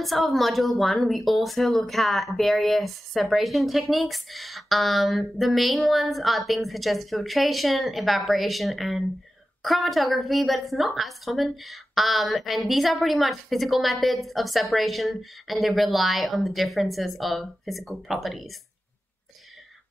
terms of module one, we also look at various separation techniques. Um, the main ones are things such as filtration, evaporation, and chromatography, but it's not as common. Um, and these are pretty much physical methods of separation, and they rely on the differences of physical properties.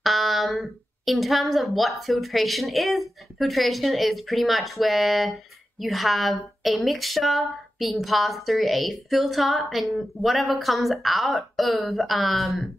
Um, in terms of what filtration is, filtration is pretty much where you have a mixture being passed through a filter and whatever comes out of um,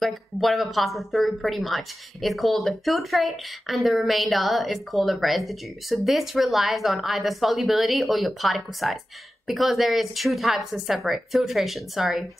like whatever passes through pretty much is called the filtrate and the remainder is called the residue. So this relies on either solubility or your particle size because there is two types of separate filtration, sorry.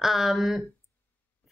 Um,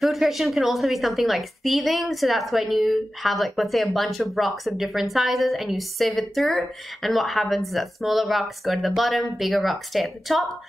Filtration can also be something like sieving. So that's when you have like, let's say a bunch of rocks of different sizes and you sieve it through. And what happens is that smaller rocks go to the bottom, bigger rocks stay at the top.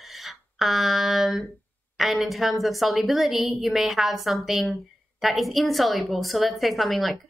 Um, and in terms of solubility, you may have something that is insoluble. So let's say something like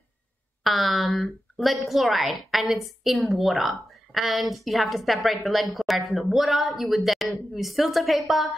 um, lead chloride and it's in water. And you have to separate the lead chloride from the water. You would then use filter paper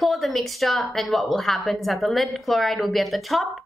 pour the mixture and what will happen is that the lead chloride will be at the top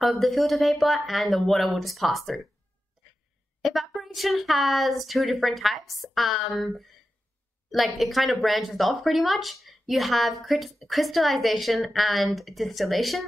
of the filter paper and the water will just pass through. Evaporation has two different types. Um, like it kind of branches off pretty much. You have crystallization and distillation.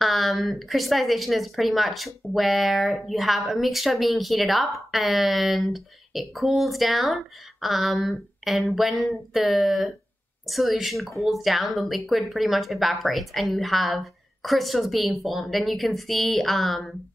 Um, crystallization is pretty much where you have a mixture being heated up and it cools down. Um, and when the solution cools down, the liquid pretty much evaporates and you have crystals being formed. And you can see um,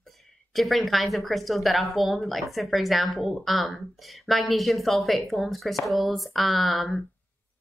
different kinds of crystals that are formed. Like, so for example, um, magnesium sulfate forms crystals um,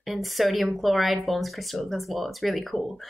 and sodium chloride forms crystals as well. It's really cool.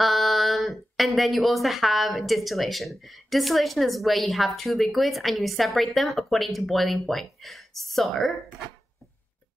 Um, and then you also have distillation. Distillation is where you have two liquids and you separate them according to boiling point. So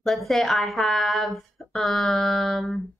let's say I have, um,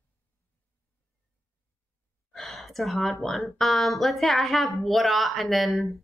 it's a hard one. Um, let's say I have water and then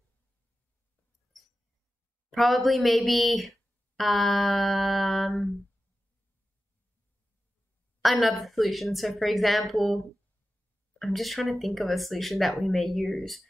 probably maybe, um, another solution. So for example, I'm just trying to think of a solution that we may use.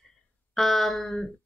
Um,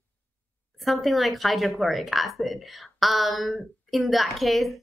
something like hydrochloric acid. Um, in that case,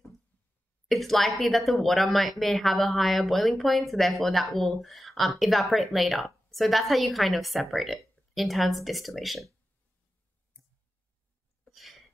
it's likely that the water might may have a higher boiling point, so therefore that will um, evaporate later. So that's how you kind of separate it in terms of distillation.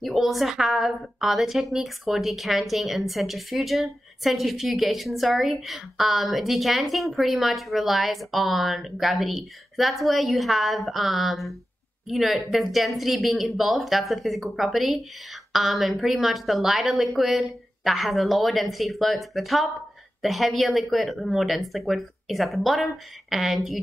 You also have other techniques called decanting and centrifugation. Centrifugation, sorry. Um, decanting pretty much relies on gravity. So that's where you have, um, you know, there's density being involved. That's a physical property. Um, and pretty much the lighter liquid that has a lower density floats at the top. The heavier liquid, the more dense liquid is at the bottom, and you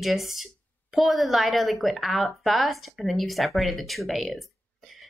just pour the lighter liquid out first, and then you've separated the two layers.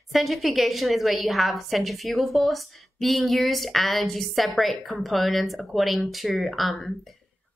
Centrifugation is where you have centrifugal force being used, and you separate components according to um,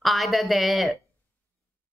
either their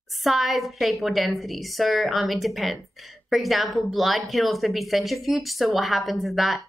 size, shape, or density. So um, it depends. For example, blood can also be centrifuged. So what happens is that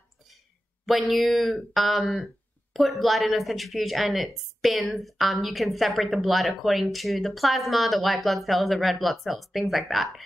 when you um, put blood in a centrifuge and it spins, um, you can separate the blood according to the plasma, the white blood cells, the red blood cells, things like that.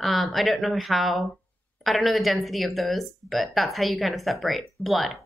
Um, I don't know how, I don't know the density of those, but that's how you kind of separate blood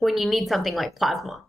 when you need something like plasma.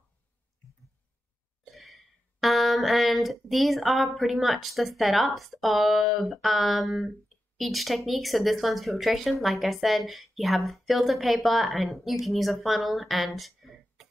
Um, and these are pretty much the setups of um, each technique. So this one's filtration. Like I said, you have a filter paper and you can use a funnel and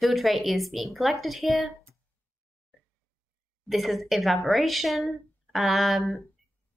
filtrate is being collected here. This is evaporation. Um,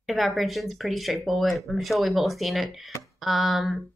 evaporation is pretty straightforward. I'm sure we've all seen it. Um,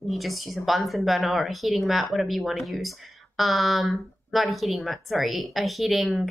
you just use a Bunsen burner or a heating mat, whatever you want to use. Um, not a heating mat, sorry, a heating,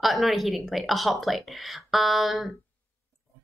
uh, not a heating plate, a hot plate. Um,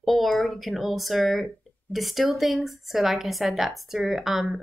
or you can also distill things. So like I said, that's through um,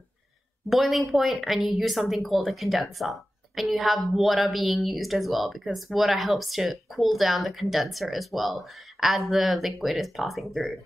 boiling point and you use something called a condenser and you have water being used as well because water helps to cool down the condenser as well as the liquid is passing through.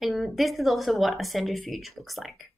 And this is also what a centrifuge looks like.